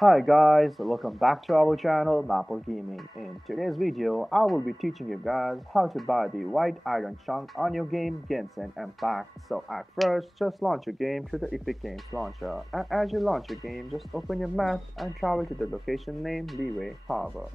Hi guys, welcome back to our channel Maple Gaming. In today's video, I will be teaching you guys how to buy the white iron chunk on your game Genshin Impact. So at first, just launch your game through the Epic Games launcher. And as you launch your game, just open your map and travel to the location named Liyue Harbor.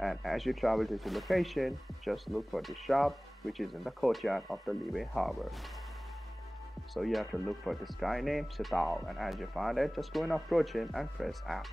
And as you travel to the location, just look for the shop which is in the courtyard of the Liyue Harbor. So you have to look for this guy named Sital and as you find it, just go and approach him and press F.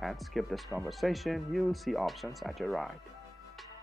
And skip this conversation, you will see options at your right.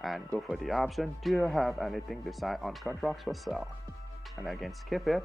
And go for the option, do you have anything beside on contracts for sale? And again skip it.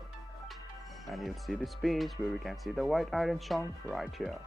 And you'll see this piece where we can see the white iron chunk right here.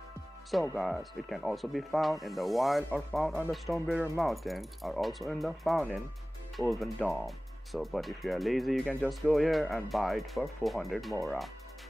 So guys, it can also be found in the wild or found on the Stormbearer Mountains or also in the fountain in Wolvendom so but if you are lazy you can just go here and buy it for 400 mora.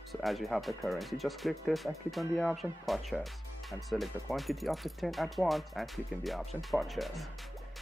So as you have the currency just click this and click on the option purchase. And select the quantity of the 10 at once and click in the option purchase.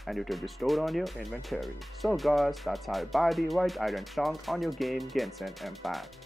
And it will be stored on your inventory. So guys that's how you buy the white iron chunk on your game Genshin Impact.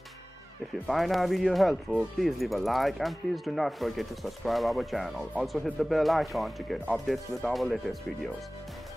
If you find our video helpful, please leave a like and please do not forget to subscribe our channel. Also hit the bell icon to get updates with our latest videos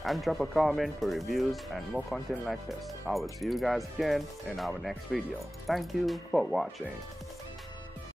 and drop a comment for reviews and more content like this. I will see you guys again in our next video. Thank you for watching.